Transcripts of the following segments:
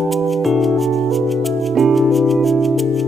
Thank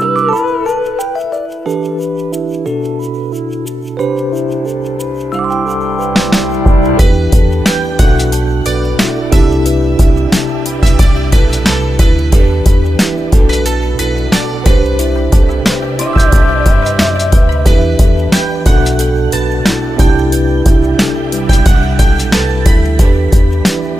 you.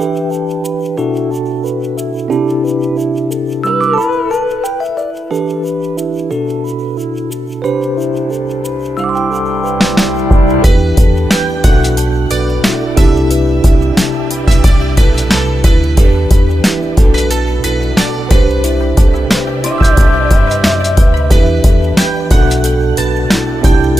Música